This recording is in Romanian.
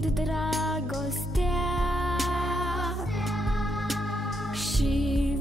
Când dragostea, dragostea. Și